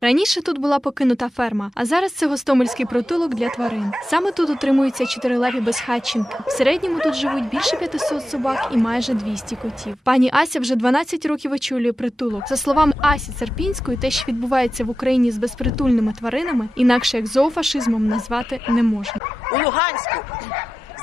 Раніше тут була покинута ферма, а зараз це гостомельський притулок для тварин. Саме тут утримуються чотирилапі безхатченки. В середньому тут живуть більше 500 собак і майже 200 котів. Пані Ася вже 12 років очолює притулок. За словами Асі Церпінської, те, що відбувається в Україні з безпритульними тваринами, інакше як зоофашизмом назвати не можна. У Луганську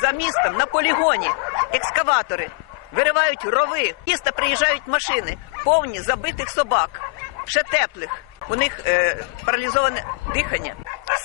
за містом на полігоні екскаватори виривають рови. Міста приїжджають машини, повні забитих собак, ще теплих. У них е, паралізоване дихання.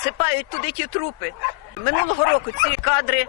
Сипають туди ті трупи. Минулого року ці кадри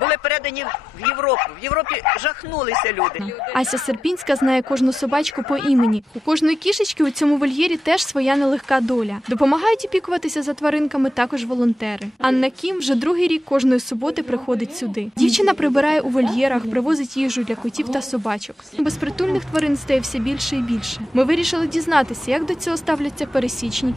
були передані в Європу. В Європі жахнулися люди. Ася Серпінська знає кожну собачку по імені. У кожної кішечки у цьому вольєрі теж своя нелегка доля. Допомагають опікуватися за тваринками також волонтери. Анна Кім вже другий рік кожної суботи приходить сюди. Дівчина прибирає у вольєрах, привозить їжу для котів та собачок. Безпритульних тварин стає все більше і більше. Ми вирішили дізнатися, як до цього ставляться пересічні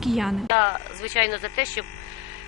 кияни. Я, звичайно, за те, щоб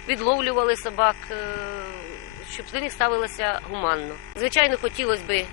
відловлювали собак, е, щоб до них ставилося гуманно. Звичайно, хотілося б,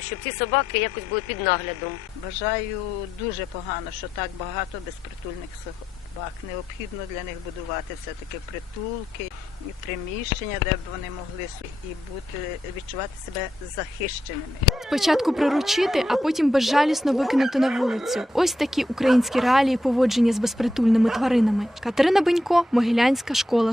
щоб ці собаки якось були під наглядом. Вважаю дуже погано, що так багато безпритульних собак. Необхідно для них будувати все-таки притулки і приміщення, де б вони могли і бути відчувати себе захищеними. Спочатку приручити, а потім безжалісно викинути на вулицю. Ось такі українські реалії поводження з безпритульними тваринами. Катерина Бенько, Могилянська школа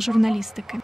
журналістики.